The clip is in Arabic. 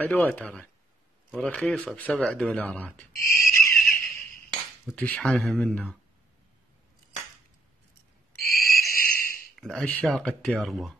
حلوة ترى. ورخيصة بسبع دولارات. وتشحنها منها. العشاق التيربو.